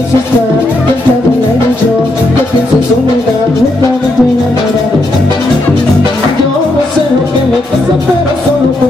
y asustar que en pienso en soledad no estaba bien yo no sé lo que me pasa pero solo